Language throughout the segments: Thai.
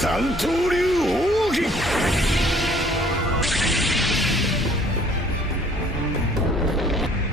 三刀流奥義。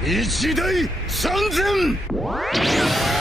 一大三千。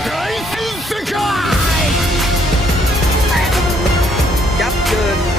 大戦世界。ยับ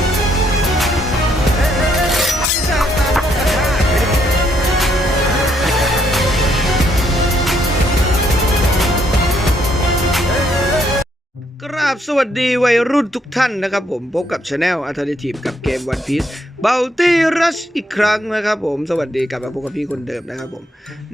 กราบสวัสดีวัยรุ่นทุกท่านนะครับผมพบกับช anel Alternative กับเกม One Piece Bounty Rush อีกครั้งนะครับผมสวัสดีกลับมาพบกับพี่คนเดิมนะครับผม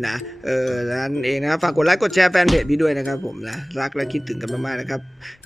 นะเออนั่นเองนะครับฝากกดไลค์กดแชร์แฟนเพจพี่ด้วยนะครับผมนะรักและคิดถึงกันมากๆนะครับ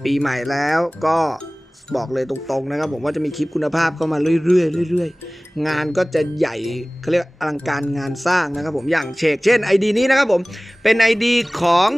ปีใหม่แล้วก็บอกเลยตรงๆนะครับผมว่าจะมีคลิปคุณภาพเข้ามาเรื่อยๆเรื่อยๆ งานก็จะใหญ่เขาเรียกอลังการงานสร้างนะครับผมอย่างเชกเช่น ID นี้นะครับผมเป็น ID ของ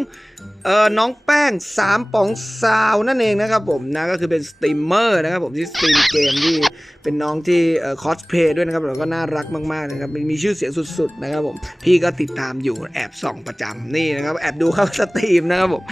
เอ่อน้องแป้ง3ป๋องซาวนั่นเองนะครับผมนะก็คือเป็นสตรีมเมอร์นะครับผมที่สตรีมเกมที่เป็นน้องที่เอ่อคอสเพย์ด้วยนะครับแล้วก็น่ารักมากๆนะครับมีชื่อเสียงสุดๆนะครับผมพี่ก็ติดตามอยู่แอบส่องประจำนี่นะครับแอบดูเข้าสตรีมนะครับผม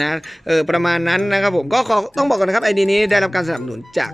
นะเออประมาณนั้นนะครับผมก็ขอต้องบอกก่อนนะครับไอดีนี้ได้รับการสนับสนุนจาก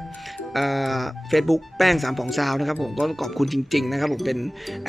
เฟซบุ๊กแป้งสามผองซาวนะครับผมก็ขอบคุณจริง ๆ นะครับผมเป็น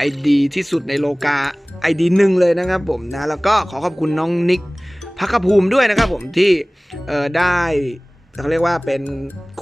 ID ที่สุดในโลกา ID หนึ่งเลยนะครับผมนะแล้วก็ขอขอบคุณน้องนิกพักภูมิด้วยนะครับผมที่เอ่อได้เขาเรียกว่าเป็น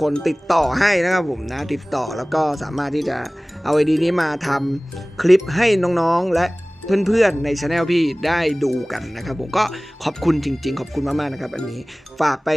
คนติดต่อให้นะครับผมนะติดต่อแล้วก็สามารถที่จะเอา ID นี้มาทำคลิปให้น้องๆและเพื่อนๆในช anel พี่ได้ดูกันนะครับผมก็ขอบคุณจริง ๆ ขอบคุณมากๆนะครับ อันนี้ฝากไป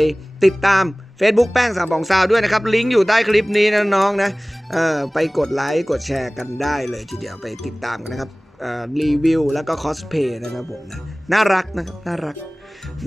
ติดตาม Facebook แป้งสามปองซาวด้วยนะครับ ลิงก์อยู่ใต้คลิปนี้นะน้องนะเออไปกดไลค์กดแชร์กันได้เลยทีเดียวไปติดตามกันนะครับเอ่อรีวิวแล้วก็คอสเพย์นะครับผมนะน่ารักนะครับน่ารัก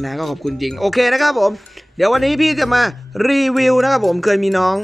นะก็ขอบคุณจริง โอเคนะครับผม เดี๋ยววันนี้พี่จะมารีวิวนะครับผมเคยมีน้อง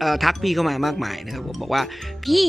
เอ่อทักพี่เข้ามามากมายนะครับผมบอกว่าพี่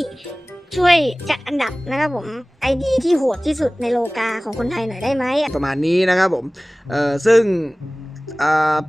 ช่วยจัดอันดับนะครับผมไอดีที่โหดที่สุดในโลกาของคนไทยหน่อยได้ไหมประมาณนี้นะครับผมเอ่อซึ่งเอ่อ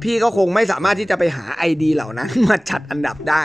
พี่ก็คงไม่สามารถที่จะไปหา ID เหล่านั้น มาจัดอันดับได้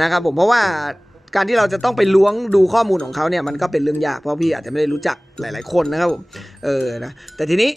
นะครับผมเพราะว่าการที่เราจะต้องไปล้วงดูข้อมูลของเขาเนี่ยมันก็เป็นเรื่องยากเพราะพี่อาจจะไม่ได้รู้จักหลาย ๆ คนนะครับผมเออนะแต่ทีนี้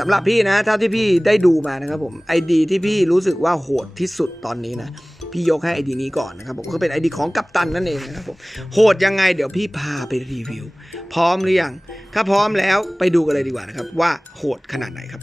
สำหรับพี่นะเท่าที่พี่ได้ดูมานะครับผม ID ที่พี่รู้สึกว่าโหดที่สุดตอนนี้นะพี่ยกให้ ID นี้ก่อนนะครับผมก็เป็น ID ของกัปตันนั่นเองนะครับผมโหดยังไงเดี๋ยวพี่พาไปรีวิว พร้อมหรือยังถ้าพร้อมแล้วไปดูกันเลยดีกว่านะครับว่าโหดขนาดไหนครับ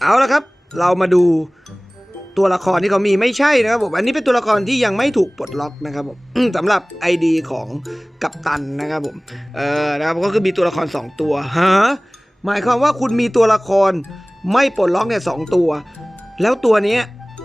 เอาละครับ เรามาดูตัวละครที่เขามีไม่ใช่นะครับผมอันนี้เป็นตัวละครที่ยังไม่ถูกปลดล็อกนะครับผมสำหรับ ID ของกัปตันนะครับผมเออนะครับก็คือมีตัวละคร 2 ตัวฮะหมายความว่าคุณมีตัวละครไม่ปลดล็อกเนี่ยสองตัว แล้วตัวนี้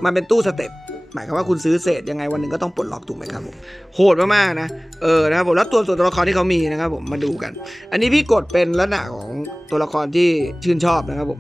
มันเป็นตู้สเต็ปหมายความว่าคุณซื้อเศษยังไงวันหนึ่งก็ต้องปลดล็อกถูกไหมครับผมโหดมากๆนะเออนะครับผมแล้วตัวส่วนตัวละครที่เขามีนะครับผมมาดูกัน อันนี้พี่กดเป็นลักษณะของตัวละครที่ชื่นชอบนะครับผม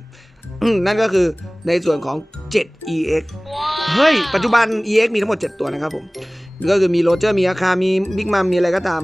นั่นก็คือในส่วนของ 7EX เฮ้ย ปัจจุบัน EX มีทั้งหมด 7 ตัวนะครับผม ก็คือมีโรเจอร์ มีอาคา มีบิ๊กมัม มีอะไรก็ตาม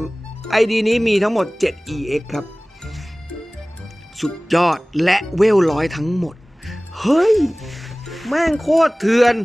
ID นี้มีทั้งหมด 7EX ครับ สุดยอดและเวลร้อยทั้งหมด เฮ้ย แม่งโคตรเถื่อน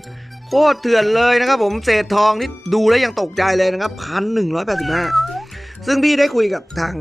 โคตรเถื่อนเลยนะครับผม เศษทองนี่ดูแล้วยังตกใจเลยนะครับพันหนึ่งร้อยแปดสิบห้าซึ่งพี่ได้คุยกับทาง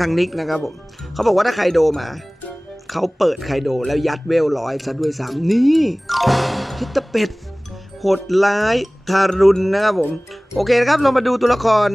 ทางนิกนะครับผม เขาบอกว่าถ้าใครโดมา เขาเปิดไคโดแล้วยัดเวลร้อยซะด้วยซ้ำนี่ทิตเป็ดโหดร้ายทารุณนะครับผม โอเคนะครับเรามาดูตัวละคร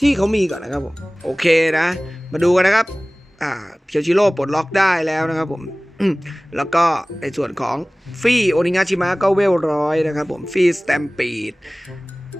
ที่เขามีก่อนนะครับผมโอเคนะ มาดูกันนะครับ อ่าเคียวชิโร่ปลดล็อกได้แล้วนะครับผมแล้วก็ในส่วนของฟี่โอนิงาชิมะก็เวลร้อยนะครับผมฟี่สแตมปีด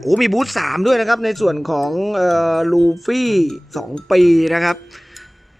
โอ้มีบูธสามด้วยนะครับ ในส่วนของออลูฟี่สองปีนะครับ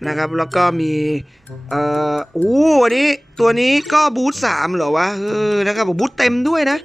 นะครับ แล้วก็มีเอ่ออู้วันนี้ตัวนี้ก็บูทสามเหรอวะเออนะครับผมบูทเต็มด้วยนะ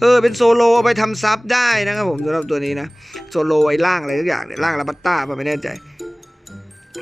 เออเป็นโซโลไปทำซับได้นะครับผมสำหรับตัวนี้นะโซโลไอ้ล่างอะไรทุกอย่างเนี่ยล่างลาบัตตาผมไม่แน่ใจ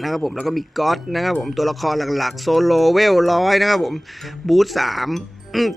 นะครับผมแล้วก็มีก๊อตนะครับผมตัวละครหลักๆโซโลเวลร้อยนะครับผมบูทสาม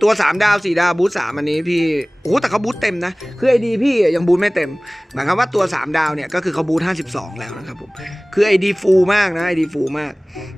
ตัว3ดาว4ดาวบูท3อันนี้พี่โอ้แต่เขาบูทเต็มนะ คือไอดีพี่ยังบูทไม่เต็ม หมายความว่าตัว3ดาวเนี่ยก็คือเขาบูท52แล้วนะครับผมคือไอดีฟูลมากนะไอดีฟูลมาก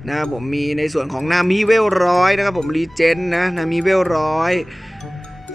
นะครับผมมีในส่วนของนามิเวลร้อยนะครับผมรีเจนนะนามิเวลร้อย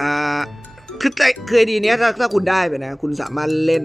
อ่าคือไอคือไอดีเนี้ยถ้าถ้าคุณได้ไปนะ คุณสามารถเล่น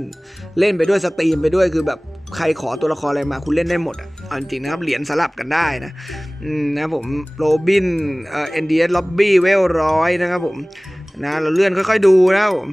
เล่นไปด้วยสตรีมไปด้วยคือแบบ ใครขอตัวละครอะไรมาคุณเล่นได้หมดอะเอาจริงนะครับ เหรียญสลับกันได้นะอืมนะผมโรบินเอ็นดีเอสล็อบบี้เวลร้อยนะครับผมนะเราเลื่อนค่อย ๆ ดูนะครับผม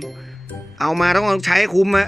เอามาต้องใช้ให้คุ้มอะ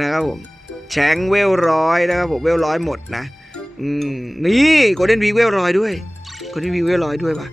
นะครับผมแชงเวลร้อยนะครับผมเวลร้อยหมดนะอืมนี่โกลเด้นวีเวลร้อยด้วยโกลเด้นวีเวลร้อยด้วยป่ะ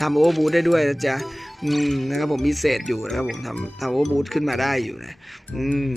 ทำโอเวอร์บูได้ด้วยนะจ๊ะ อืมนะครับผมมีเศษอยู่นะครับผมทำทำโอเวอร์บูทขึ้นมาได้อยู่นะ อืม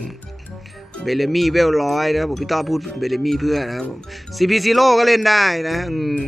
เบลมี่เวลร้อยนะครับผมพี่ต้อพูดเบลมี่เพื่อนนะครับผมซีพีซีโร่ก็เล่นได้นะ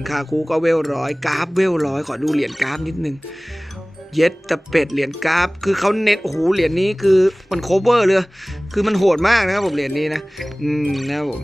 คาคูก็เวลร้อยกราฟเวลร้อยขอดูเหรียญกราฟนิดนึง เย็ดต่เป็ดเหรียญกราฟ คือเขาเน้นโอ้โหเหรียญนี้คือมันโคเวอร์เลย คือมันโหดมากนะครับผมเหรียญนี้นะ อืมนะครับผม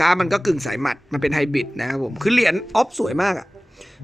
กราฟมันก็กึ่งสายหมัดมันเป็นไฮบริดนะครับผมคือเหรียญออฟสวยมากอะ่ะ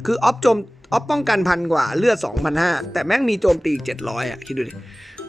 คือออฟโจม ออฟป้องกันพันกว่าเลือด 2,500 แต่แม่งมีโจมตีอีก700 อะ คิดดูดิ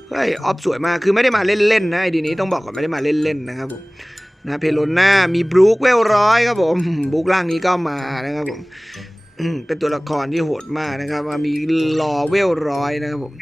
เฮ้ย ออฟสวยมาก คือไม่ได้มาเล่น ๆ นะไอดีนี้ต้องบอกก่อนไม่ได้มาเล่น ๆ นะครับผมนะเพโลน่ามีบรูคเวลร้อยครับผมบรูคล่างนี้ก็มานะครับผมเป็นตัวละครที่โหดมากนะครับมามีรอเวลร้อยนะครับผม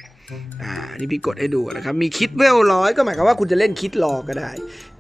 อ่านี่พี่กดให้ดูนะครับ มีคิดเวลร้อยก็หมายความว่าคุณจะเล่นคิดรอก็ได้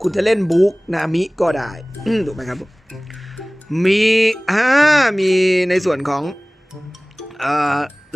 คุณจะเล่นบุ๊กนามิก็ได้ถูกไหมครับผมมีอ่ามีในส่วนของ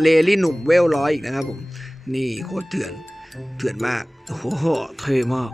เลลี่หนุ่มเวลร้อยอีกนะครับผม นี่โคตรเถื่อนเถื่อนมาก โอ้โหเท่มาก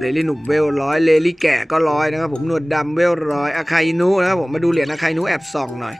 เลลี่หนุ่มเวลร้อย เลลี่แก่ก็ร้อยนะครับผมหนวดดำเวลร้อยอาคาอินุนะครับผมมาดูเหรียญอาคาอินุแอบส่องหน่อย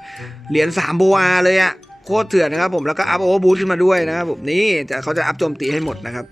เหรียญสามโบอาเลยอะโคตรเถื่อนนะครับผมแล้วก็อัพโอเวอร์บูทขึ้นมาด้วยนะครับผมนี่จะเขาจะอัพโจมตีให้หมดนะครับ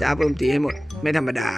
จะอัพโจมตีให้หมดไม่ธรรมดา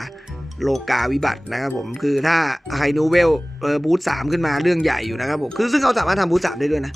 โลกาวิบัตินะครับผมคือถ้าไฮนูเวลเออบูทสามขึ้นมาเรื่องใหญ่อยู่นะครับผมคือซึ่งเขาสามารถทำบูทสามได้ด้วยนะ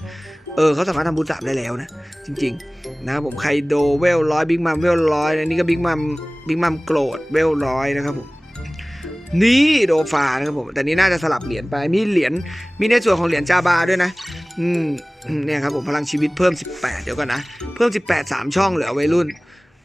เออเขาสามารถทำบูทสามได้แล้วนะ จริง ๆ นะครับผมไคโดเวลร้อยบิ๊กมัมเวลร้อยอันนี้ก็บิ๊กมัมบิ๊กมัมโกรดเวลร้อยนะครับผมนี่โดฟานะครับผม แต่นี้น่าจะสลับเหรียญไป มีเหรียญ มีในส่วนของเหรียญจาบาด้วยนะ อืมเนี่ยครับผมพลังชีวิตเพิ่ม 18 เดี๋ยวก่อนนะ เพิ่ม 18 3 ช่องเหลือวัยรุ่น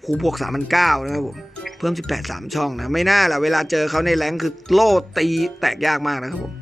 คูบวก3 9 0 0นะครับผม เพิ่ม 18 3 ช่องนะ ไม่น่าแหละเวลาเจอเขาในแรงคือโล่ตีแตกยากมากนะครับผม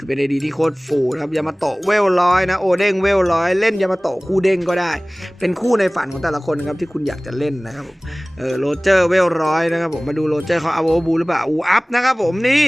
คือเป็นไอดีที่โคตรฟูนะครับยามาโตะเวลร้อยนะโอเด้งเวลร้อยเล่นยามาโตะคู่เด้งก็ได้ เป็นคู่ในฝันของแต่ละคนครับที่คุณอยากจะเล่นนะครับผมเออโรเจอร์เวลร้อยนะครับผมมาดูโรเจอร์เขาเอาโอบูหรือเปล่าอูอัพนะครับผมนี่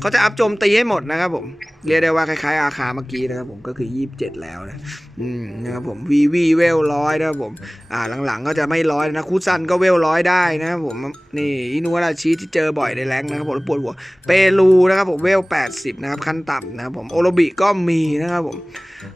เขาจะอัพโจมตีให้หมดนะครับผมเรียกได้ว่าคล้ายๆอาคาเมื่อกี้นะครับผมก็คือ 27 แล้วนะอืมนะครับผมวีวีเวลร้อยนะครับผมอ่าหลังๆก็จะไม่ร้อยนะคูซันก็เวลร้อยได้นะครับผมนี่อินูวาราชิที่เจอบ่อยในแรงนะครับผมปวดหัวเปรูนะครับผมเวล 80 นะครับขั้นต่ำนะครับผมโอโรบิก็มีนะครับผม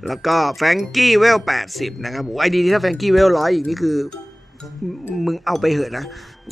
แล้วก็แฟรงกี้เวล80 นะครับผมไอดีที่ถ้าแฟรงกี้เวลร้อยอีกนี่คือ มึงเอาไปเหอะนะ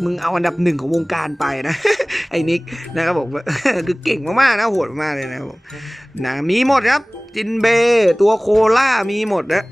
มึงเอาอันดับหนึ่งของวงการไปนะ ไอ้นิกนะครับผมคือเก่งมากๆนะโหดมากเลยนะครับผมนะมีหมดครับจินเบยตัวโคล่ามีหมดนะ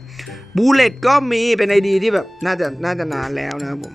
บูเลตก็มีเป็นไอดีที่แบบน่าจะน่าจะนานแล้วนะครับผม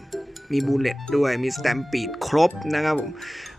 มีบูเลตด้วยมีสแตมปีดครบนะครับผม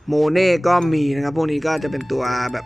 โมเน่ก็มีนะครับ พวกนี้ก็จะเป็นตัวแบบ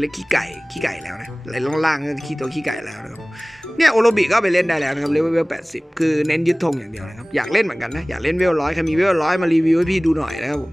เล็กขี้ไก่ขี้ไก่แล้วนะไรล่างๆก็ขี้ตัวขี้ไก่แล้วนะครับเนี่ยโอโรบิก็ไปเล่นได้แล้วนะครับเลเวลแปดสิบคือเน้นยึดธงอย่างเดียวนะครับอยากเล่นเหมือนกันนะอยากเล่นเวลร้อยใครมีเวลร้อยมารีวิวให้พี่ดูหน่อยนะครับผม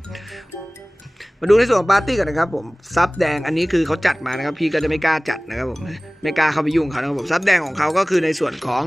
มาดูในส่วนของปาร์ตี้กันนะครับผมซับแดงอันนี้คือเขาจัดมานะครับพี่ก็จะไม่กล้าจัดนะครับผมไม่กล้าเข้าไปยุ่งเขานะครับผมซับแดงของเขาก็คือในส่วนของ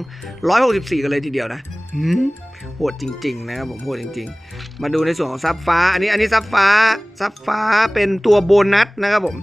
164 กันเลยทีเดียวนะโหดจริง ๆ นะครับผมโหดจริง ๆ มาดูในส่วนของซับฟ้า อันนี้อันนี้ซับฟ้าซับฟ้าเป็นตัวโบนัสนะครับผม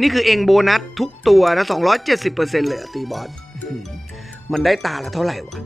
นี่คือเองโบนัสทุกตัวนะ 270%เลยอะตีบอสหืมมันได้ตาละเท่าไหร่วะ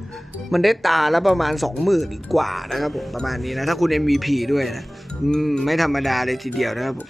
มันได้ตาละประมาณ 20,000 กว่านะครับผมประมาณนี้นะ ถ้าคุณ MVP ด้วยนะ อืม ไม่ธรรมดาเลยทีเดียวนะครับผม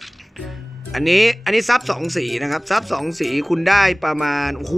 อันนี้อันนี้ซับสองสีนะครับ ซับสองสีคุณได้ประมาณโอ้โห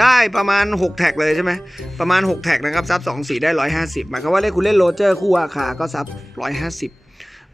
ได้ประมาณ 6 แท็กเลยใช่ไหมประมาณ 6 แท็กนะครับซับสองสีได้ 150หมายความว่าเล่นคุณเล่นโรเจอร์คู่อาคาก็ซับ150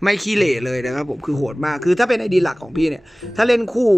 ไม่ขี้เหร่เลยนะครับผมคือโหดมากคือถ้าเป็นไอดีหลักของพี่เนี่ย ถ้าเล่นคู่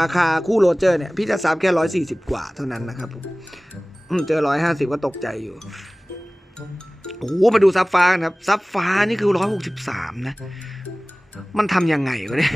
อาคาคู่โรเจอร์เนี่ย พี่จะซับแค่ร้อยสี่สิบกว่าเท่านั้นนะครับผมเจอร้อยห้าสิบก็ตกใจอยู่โอ้โหมาดูซับฟ้ากันครับ ซับฟ้านี่คือร้อยหกสิบสามนะ มันทำยังไงวะเนี่ย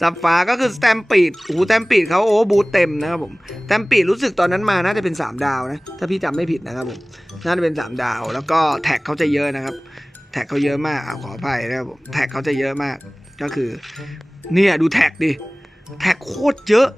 ซับฟ้าก็คือสแตมปีดโอ้โหสแตมปีดเขาโอ้บูทเต็มนะครับผมสแตมปีดรู้สึกตอนนั้นมาน่าจะเป็น 3 ดาวนะ ถ้าพี่จำไม่ผิดนะครับผม น่าจะเป็น 3 ดาว แล้วก็แท็กเขาจะเยอะนะครับ แท็กเขาเยอะมากเอาขออภัยนะครับผมแท็กเขาจะเยอะมาก ก็คือ เนี่ยดูแท็กดิแท็กโคตรเยอะ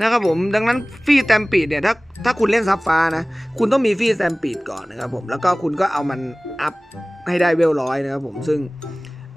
นะครับผมดังนั้นฟีแตมปีดเนี่ยถ้าถ้าคุณเล่นซับฟ้านะ คุณต้องมีฟีแตมปีดก่อนนะครับผมแล้วก็คุณก็เอามันอัพให้ได้เวลร้อยนะครับผมซึ่ง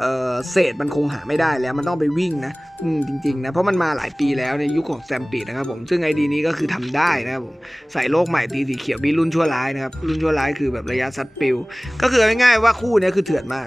เออเศษมันคงหาไม่ได้แล้วมันต้องไปวิ่งนะ อืมจริงๆนะเพราะมันมาหลายปีแล้วในยุคของแซมปีดนะครับผมซึ่งไอดีนี้ก็คือทำได้นะครับผมใส่โลกใหม่ตีสีเขียวมีรุ่นชั่วร้ายนะครับรุ่นชั่วร้ายคือแบบระยะซัดปิว ก็คือง่ายๆว่าคู่นี้คือเถื่อนมาก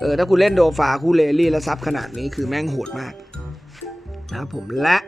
เออถ้าคุณเล่นโดฟาคู่เลลี่แล้วซับขนาดนี้คือแม่งโหดมากนะครับผมและ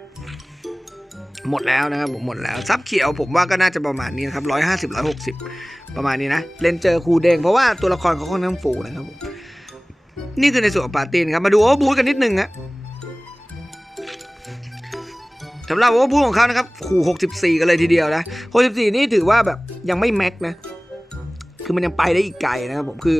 หมดแล้วนะครับผมหมดแล้วซับเขียวผมว่าก็น่าจะประมาณนี้นะครับร้อยห้าสิบร้อยหกสิบประมาณนี้นะเล่นเจอครูเด้งเพราะว่าตัวละครเขาค่อนข้างฟูนะครับผม นี่คือในส่วนของปาร์ตี้นะครับ มาดูโอ้บูธกันนิดนึงนะสำหรับโอ้บูธของเขานะครับขู่64 กันเลยทีเดียวนะ64 นี่ถือว่าแบบยังไม่แม็กนะ คือมันยังไปได้อีกไกลนะครับผม คือ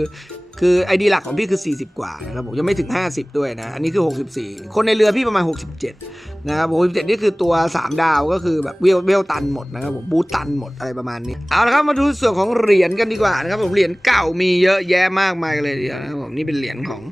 คือไอดีหลักของพี่คือ 40 กว่านะครับผมยังไม่ถึง 50 ด้วยนะ อันนี้คือ 64 คนในเรือพี่ประมาณ 67 นะครับ67นี่คือตัว 3 ดาวก็คือแบบเวลเวลตันหมดนะครับผมบูตันหมดอะไรประมาณนี้ เอาละครับมาดูส่วนของเหรียญกันดีกว่านะครับผมเหรียญเก่ามีเยอะแยะมากมายเลยเดียวนะครับผมนี่เป็นเหรียญของ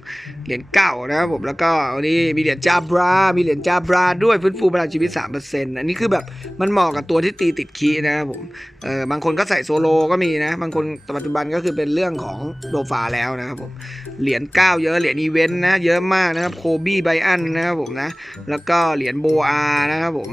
เหรียญเก่านะครับผมแล้วก็อันนี้มีเหรียญจาบรา มีเหรียญจาบราด้วยฟื้นฟูพลังชีวิต 3%อันนี้คือแบบมันเหมาะกับตัวที่ตีติดคีนะครับผมเออบางคนก็ใส่โซโลก็มีนะบางคนปัจจุบันก็คือเป็นเรื่องของโดฟาแล้วนะครับผม เหรียญเก้าเยอะ เหรียญอีเวนต์นะ เยอะมากนะครับ โคบี้ไบอันนะครับผมนะ แล้วก็เหรียญโบอานะครับผม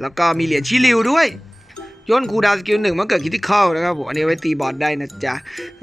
แล้วก็มีเหรียญชิลิวด้วยย่นคูดาวสกิลหนึ่งมันเกิดคิติคอลนะครับผมอันนี้ไว้ตีบอสได้นะจ๊ะ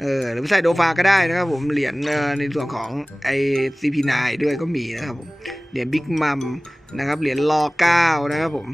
เออหรือใส่โดฟาก็ได้นะครับผมเหรียญในส่วนของไอซีพีนด้วยก็มีนะครับผม เหรียญบิ๊กมัมนะครับเหรียญรอเก้านะครับผม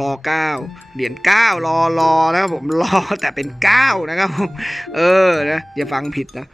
รอเก้าเหรียญเก้ารอรอนะครับผมรอแต่เป็นเก้านะครับผมเออนะอย่าฟังผิดนะ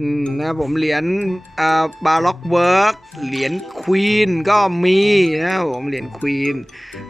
อืมนะครับผมเหรียญอ่าบาร็อกเวิร์กเหรียญควีนก็มีนะครับผมเหรียญควีน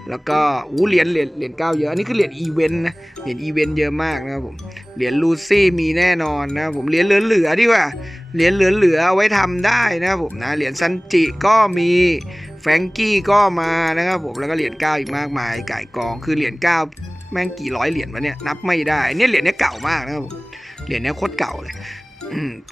แล้วก็อู้เหรียญเหรียญเหรียญเก้าเยอะอันนี้คือเหรียญอีเวนต์นะเหรียญอีเวนต์เยอะมากนะครับผมเหรียญลูซี่มีแน่นอนนะครับผมเหรียญเหลือๆดีกว่าเหรียญเหลือๆเอาไว้ทำได้นะครับผมนะเหรียญซันจิก็มีแฟงกี้ก็มานะครับผมแล้วก็เหรียญเก้าอีกมากมายไก่กองคือเหรียญเก้าแม่งกี่ร้อยเหรียญวะเนี่ยนับไม่ได้เนี่ยเหรียญเนี้ยเก่ามากนะครับผมเหรียญเนี้ยโคตรเก่าเลย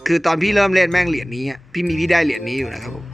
คือตอนพี่เริ่มเล่นแม่งเหรียญนี้พี่มีพี่ได้เหรียญนี้อยู่นะครับผม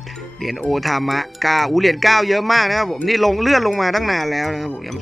เหรียญโอทามะเก้าอูเหรียญเก้าเยอะมากนะครับผมนี่ลงเลื่อนลงมาตั้งนานแล้วนะครับผมยัง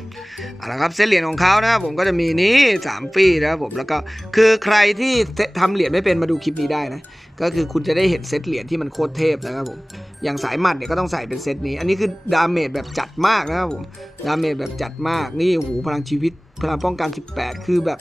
เอาละครับเซตเหรียญของเขานะครับผมก็จะมีนี้สามฟรีนะครับผมแล้วก็คือใครที่ทำเหรียญไม่เป็นมาดูคลิปนี้ได้นะก็คือคุณจะได้เห็นเซตเหรียญที่มันโคตรเทพนะครับผมอย่างสายหมัดเนี่ยก็ต้องใส่เป็นเซตนี้ อันนี้คือดาเมจแบบจัดมากนะครับผมดาเมจแบบจัดมากนี่โอ้โหพลังชีวิตพลังป้องกัน 18 คือแบบ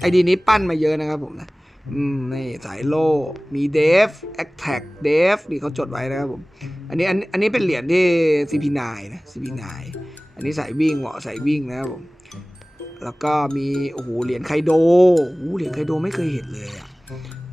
ไอดีนี้ปั้นมาเยอะนะครับผมนะ อืมนี่สายโล่ มีเดฟแอคแท็กเดฟนี่เขาจดไว้นะครับผม อันนี้อันอันนี้เป็นเหรียญที่ CP9 นะ CP9 อันนี้สายวิ่งเหมาะสายวิ่งนะครับผม แล้วก็มีโอ้โหเหรียญไคโดโอ้โหเหรียญไคโดไม่เคยเห็นเลยอะ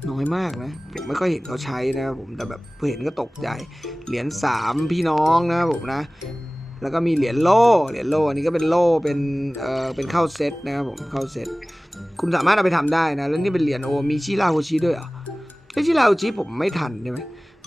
น้อยมากนะ ผมไม่ค่อยเห็นเขาใช้นะครับผมแต่แบบพอเห็นก็ตกใจ เหรียญสามพี่น้องนะครับผมนะ แล้วก็มีเหรียญโล่เหรียญโล่อันนี้ก็เป็นโล่เป็นเอ่อเป็นเข้าเซตนะครับผมเข้าเซต คุณสามารถเอาไปทำได้นะ แล้วนี่เป็นเหรียญโอมีชิราโฮชิด้วยเหรอไอยชิราโฮชิผมไม่ทันใช่ไหม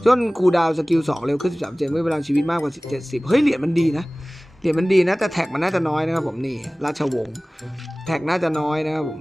จนคูดาวสกิล2เร็วขึ้น13เจนเมื่อเวลาชีวิตมากกว่า70เฮ้ยเหรียญมันดีนะเหรียญมันดีนะ แต่แท็กมันน่าจะน้อยนะครับผมนี่ราชวงศ์แท็กน่าจะน้อยนะครับผม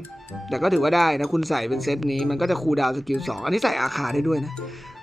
แต่ก็ถือว่าได้นะคุณใส่เป็นเซตนี้มันก็จะคูดาวสกิล2อันนี้ใส่อาคาได้ด้วยนะ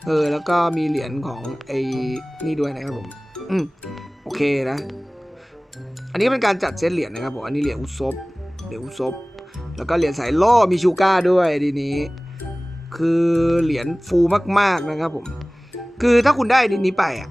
เออแล้วก็มีเหรียญของไอ้นี่ด้วยนะครับผมอืมโอเคนะ อันนี้เป็นการจัดเซตเหรียญนะครับผมอันนี้เหรียญอุซบเหรียญอุซบ แล้วก็เหรียญสายล่อมีชูก้าด้วยดีนี้ คือเหรียญฟูมากๆนะครับผม คือถ้าคุณได้ดีนี้ไปอะ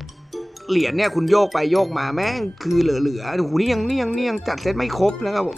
เหรียญเนี่ยคุณโยกไปโยกมาแม่งคือเหลือๆโอ้โหนี่ยังนี่ยังนี่ยังจัดเซตไม่ครบนะครับผม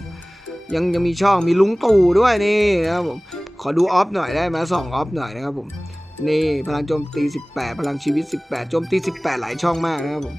ยังยังมีช่องมีลุงตู่ด้วยนี่นะครับผม ขอดูออฟหน่อยได้ไหมสองออฟหน่อยนะครับผม นี่พลังโจมตี 18 พลังชีวิต 18โจมตี 18 หลายช่องมากนะครับผม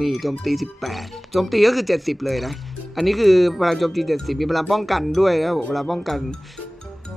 นี่โจมตี 18โจมตีก็คือ 70 เลยนะ อันนี้คือพลังโจมตี70มีพลังป้องกันด้วยนะครับผมพลังป้องกัน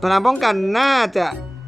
พลังป้องกันน่าจะ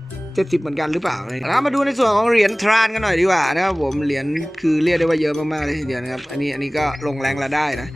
70เหมือนกันหรือเปล่านะครับมาดูในส่วนของเหรียญทรานกันหน่อยดีกว่านะครับผมเหรียญคือเรียกได้ว่าเยอะมากๆเลยทีเดียวนะครับอันนี้อันนี้ก็ลงแรงละได้นะ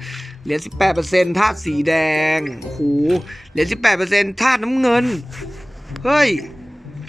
เหรียญ18%ธาตุสีแดงโอ้โหเหรียญ18%ธาตุน้ำเงินเฮ้ย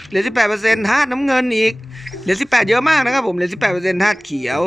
เหรียญ18%ธาตุน้ำเงินอีก เหรียญ18 เยอะมากนะครับผม เหรียญ18%ธาตุเขียว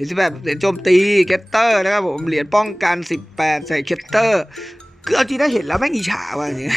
เหรียญ18เหรียญโจมตีเคตเตอร์นะครับผมเหรียญป้องกัน18ใส่เคตเตอร์คือเอาจริงถ้าเห็นแล้วแม่งอิจฉาว่ะเนี่ย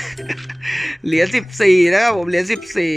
เหรียญ14นะครับผมเหรียญ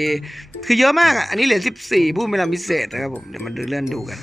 14คือเยอะมากอะอันนี้เหรียญ14ผู้มีพลังพิเศษนะครับผมเดี๋ยวมันเลื่อนดูกัน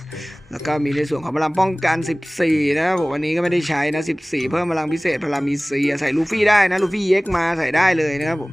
แล้วก็มีในส่วนของพลังป้องกัน14นะครับผมอันนี้ก็ไม่ได้ใช้นะ14เพิ่มพลังพิเศษพลังมีเซียใส่ลูฟี่ได้นะลูฟี่เย็กมาใส่ได้เลยนะครับผม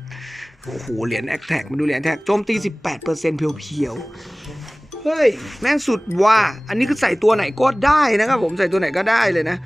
โอ้โหเหรียญแอคแท็กมาดูเหรียญแท็กโจมตี18%เพียวๆ เฮ้ย แม่งสุดว่า อันนี้คือใส่ตัวไหนก็ได้นะครับผมใส่ตัวไหนก็ได้เลยนะ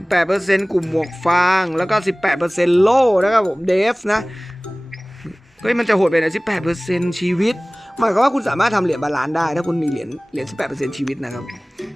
18%กลุ่มหมวกฟาง แล้วก็ 18%โล่นะครับผมเดฟนะ เฮ้ยมันจะโหดไปไหน18%ชีวิต หมายความว่าคุณสามารถทำเหรียญบาลานซ์ได้ ถ้าคุณมีเหรียญเหรียญ18%ชีวิตนะครับ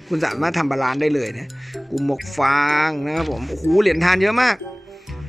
คุณสามารถทำบาลานซ์ได้เลยนะ กลุ่มหมวกฟางนะครับผม โอ้โห เหรียญทานเยอะมาก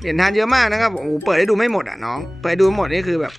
เหรียญทานเยอะมากนะครับผมเปิดให้ดูไม่หมดอะน้อง เปิดให้ดูหมดนี่คือแบบ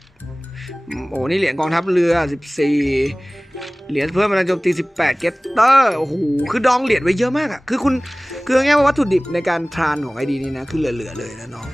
โอ้โหนี่เหรียญกองทัพเรือ 14 เหรียญเพิ่มพลังโจมตี 18 เกตเตอร์โอ้โหคือดองเหรียญไว้เยอะมากอะคือคุณคือง่ายว่าวัตถุดิบในการทรานของไอดีนี้นะ คือเหลือๆเลยนะน้อง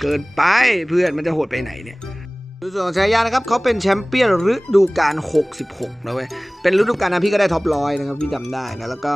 เกินไปเพื่อนมันจะโหดไปไหนเนี่ยดูส่วนของชายานะครับเขาเป็นแชมเปี้ยนฤดูกาล 66 นะเว้ย เป็นฤดูกาลนั้นพี่ก็ได้ท็อปร้อยนะครับพี่จำได้นะ แล้วก็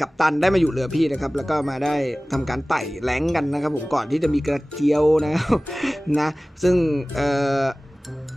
กัปตันได้มาอยู่เรือพี่นะครับ แล้วก็มาได้ทำการไต่แรงกันนะครับผมก่อนที่จะมีกระเจียวนะครับนะ ซึ่งเอ่อ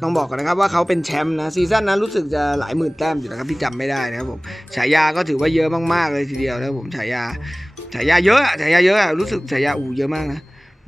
ต้องบอกก่อนนะครับว่าเขาเป็นแชมป์นะซีซั่นนั้นรู้สึกจะหลายหมื่นแต้มอยู่นะครับพี่จำไม่ได้นะครับผมฉายาก็ถือว่าเยอะมากๆเลยทีเดียวนะครับผมฉายาฉายาเยอะฉายาเยอะรู้สึกฉายาอูเยอะมากนะ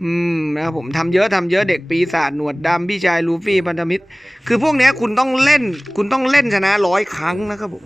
อืมนะครับผมทำเยอะทำเยอะเด็กปีศาจหนวดดำพี่ชายลูฟี่พันธมิตร คือพวกนี้คุณต้องเล่น คุณต้องเล่นชนะร้อยครั้งนะครับผม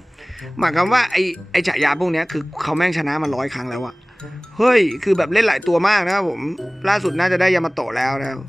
หมายความว่าไอไอฉายาพวกนี้คือเขาแม่งชนะมาร้อยครั้งแล้วอะเฮ้ย คือแบบเล่นหลายตัวมากนะครับผม ล่าสุดน่าจะได้ยามาโตะแล้วนะครับ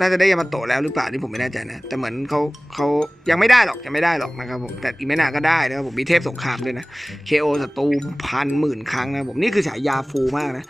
น่าจะได้ยามาโตแล้วหรือเปล่านี่ผมไม่แน่ใจนะ แต่เหมือนเขาเขายังไม่ได้หรอกยังไม่ได้หรอกนะครับผมแต่อีกไม่นานก็ได้นะครับผมมีเทพสงครามด้วยนะ KO ศัตรูพันหมื่นครั้งนะผมนี่คือฉายาฟูมากนะ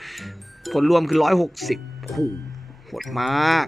ผลรวมคือ 160หูโหดมาก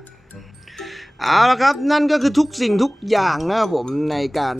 เอาละครับ นั่นก็คือทุกสิ่งทุกอย่างนะครับผมในการ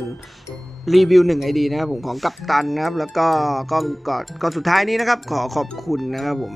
รีวิวหนึ่งไอดีนะครับผมของกัปตันนะครับ แล้วก็ก็ก็ก็สุดท้ายนี้นะครับ ขอขอบคุณนะครับผม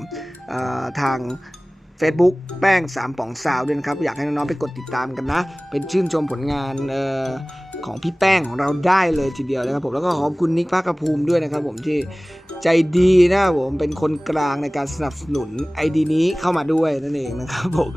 ทาง Facebook แป้งสามป่องซาวด้วยนะครับ อยากให้น้องๆไปกดติดตามกันนะ เป็นชื่นชมผลงานออของพี่แป้งของเราได้เลยทีเดียวนะครับผมแล้วก็ขอบคุณนิกภาคภูมิด้วยนะครับ ผมที่ใจดีนะครับผมเป็นคนกลางในการสนับสนุนไอดีนี้เข้ามาด้วยนั่นเองนะครับผม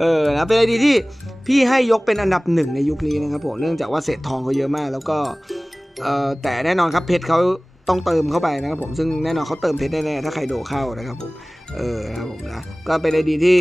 เออนะเป็นไอดีที่พี่ให้ยกเป็นอันดับหนึ่งในยุคนี้นะครับผมเนื่องจากว่าเศษทองเขาเยอะมาก แล้วก็แต่แน่นอนครับเพชรเขา ต้องเติมเข้าไปนะครับผมซึ่งแน่นอนเขาเติมเพชรแน่ๆถ้าใครโดเข้านะครับผมเออนะครับผมนะก็เป็นไอดีที่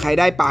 ใครได้ไป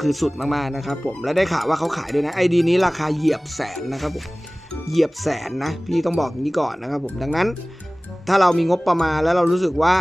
คือสุดมากๆนะครับผมและได้ข่าวว่าเขาขายด้วยนะไอดีนี้ราคาเหยียบแสนนะครับผมเหยียบแสนนะพี่ต้องบอกอย่างนี้ก่อนนะครับผมดังนั้น ถ้าเรามีงบประมาณแล้วเรารู้สึกว่า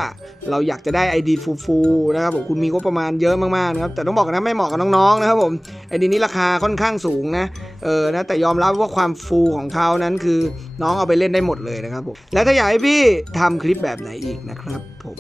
เราอยากจะได้ ID ฟูๆนะครับผมคุณมีงบประมาณเยอะมากๆนะครับแต่ต้องบอกนะไม่เหมาะกับน้องๆนะครับผมไอดีนี้ราคาค่อนข้างสูงนะเออนะแต่ยอมรับว่าความฟูของเขานั้นคือน้องเอาไปเล่นได้หมดเลยนะครับผมและถ้าอยากให้พี่ทำคลิปแบบไหนอีกนะครับผม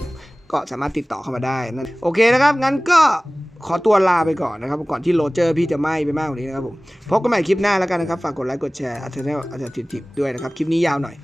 ก็สามารถติดต่อเข้ามาได้นั่นโอเคนะครับ งั้นก็ขอตัวลาไปก่อนนะครับ ก่อนที่โรเจอร์พี่จะไหม้ไปมากกว่านี้นะครับผมพบกันใหม่คลิปหน้าแล้วกันนะครับ ฝากกดไลค์กดแชร์อัลเทอร์เนลอัลเทอร์ทิฟด้วยนะครับ คลิปนี้ยาวหน่อย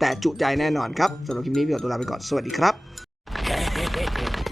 แต่จุใจแน่นอนครับสำหรับคลิปนี้พี่ขอตัวลาไปก่อน สวัสดีครับ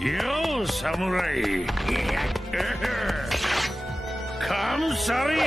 You samurai Come sorry